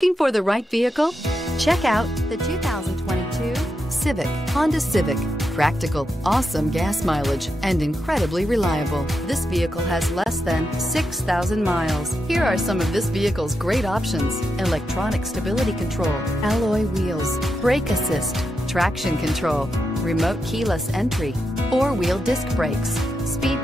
Looking for the right vehicle? Check out the 2022 Civic, Honda Civic. Practical, awesome gas mileage, and incredibly reliable. This vehicle has less than 6,000 miles. Here are some of this vehicle's great options. Electronic stability control, alloy wheels, brake assist, traction control, remote keyless entry, four-wheel disc brakes, speed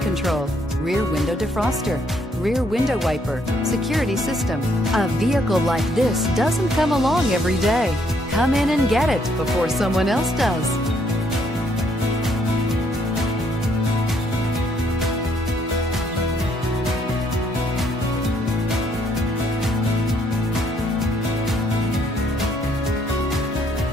control, rear window defroster, rear window wiper, security system. A vehicle like this doesn't come along every day. Come in and get it before someone else does.